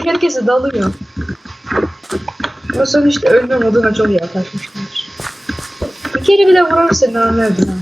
Direkt herkese dalıyor. Ama sonra işte ölme moduna çok yaklaşmışlar. Bir kere bile vurursa normaldir ha.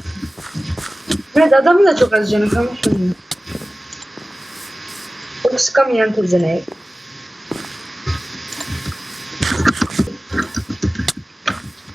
Evet adamın da çok az canı kalmış onun. Çok sıkamayan tezeneği.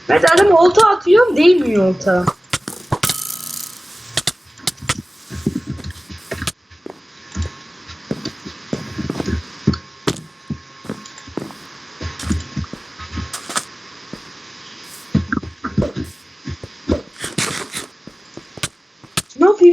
Evet adam olta atıyorum değmiyor olta.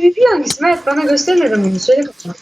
PvP hangisi? Mert bana göstermedin bunu. Söyle bakalım.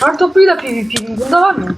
Kar topuyla PvP mi? Bunda var mı?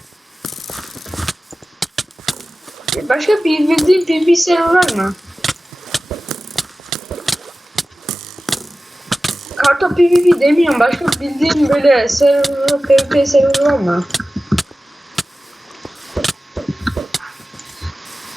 Başka bir bildiğin PvP server var mı? Kartop PvP demiyorum. Başka bildiğin böyle server, PvP server var mı?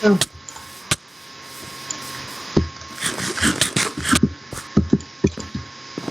Hı.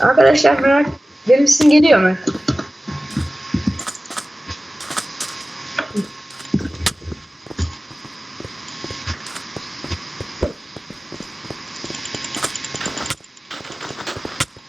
Arkadaşlar merak benim sesim geliyor mu?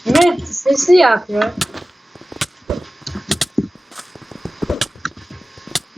Evet, sesli yap ya.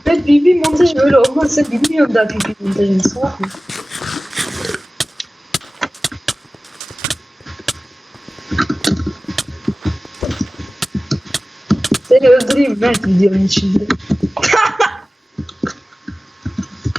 Evet, BB montaj böyle olmazsa bilmiyorum da BB montajını salak mı? Seni öldüreyim Mert videonun içinde.